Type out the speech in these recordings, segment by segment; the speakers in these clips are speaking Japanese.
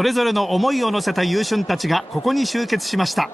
それぞれの思いを乗せた優秀たちがここに集結しました。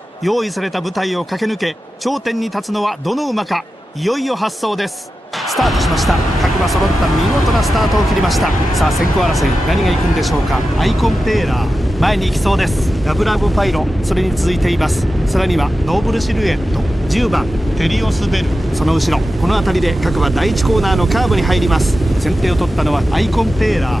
用意された舞台を駆け抜け頂点に立つのはどの馬かいよいよ発走です。タートしました。各馬揃った見事なスタートを切りました。さあ先行争い何が行くんでしょうか。アイコンペーラー前に行きそうです。ラブラブパイロそれに続いています。さらにはノーブルシルエット10番テリオスベル。その後ろこの辺りで各馬第1コーナーのカーブに入ります。先手を取ったのはアイコンテーラ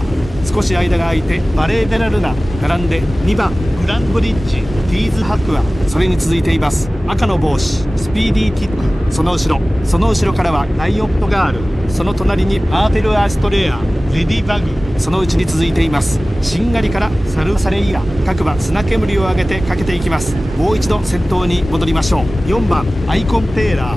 ー。少し間が空いてヴァレーデラルナ並んで2番グランブリッジティーズハクアそれに続いています。赤の帽子スピーディーティック。その後ろ。その後ろからはライオットガール。その隣にアーテルアストレア。レディバグ。そのうちに続いています。しんがりからサルサレイア。各馬砂煙を上げてかけていきます。もう一度先頭に戻りましょう。4番アイコンテーラ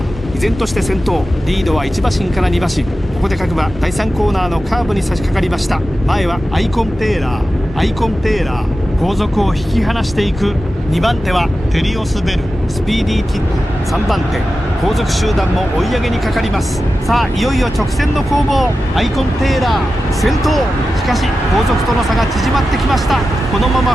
ー。依然として先頭。リードは1馬身から2馬身。ここで各馬第3コーナーのカーブに差し掛かりました。前はアイコンテーラー。アイコンテーラー後続を引き離していく。2番手はテリオスベル。スピーディキック。3番手後続集団も追い上げにかかります。さあいよいよ直線の攻防。アイコンテーラー先頭。しかし後続との差が縮まってきました。このまま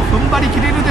踏ん張りきれるか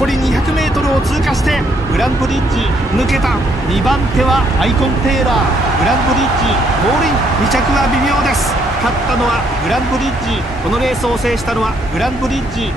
残り 200m を通過してグランブリッジ抜けた2番手はアイコンテーラーグランブリッジゴーリン2着は微妙です。勝ったのはグランブリッジこのレースを制したのはグランブリッジ